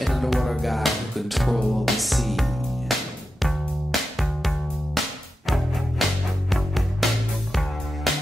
an underwater guy who controlled the sea.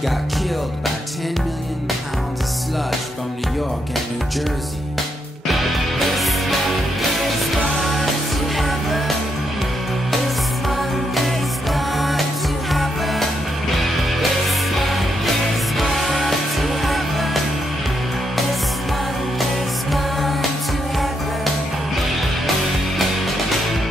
Got killed by 10 million pounds of sludge from New York and New Jersey.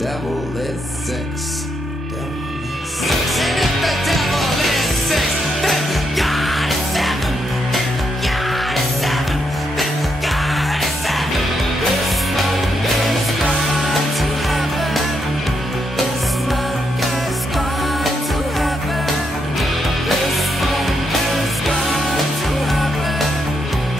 Devil is six, devil is six,